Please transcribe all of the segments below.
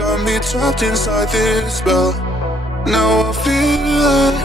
got me trapped inside this spell. Now I feel it,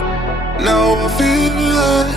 now I feel it.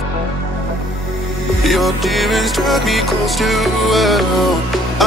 Your demons drag me close to hell.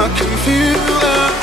I can feel it.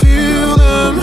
feel them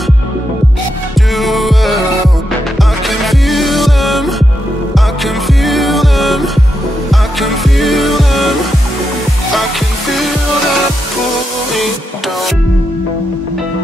do well. I can feel them. I can feel them. I can feel them. I can feel them pull me down.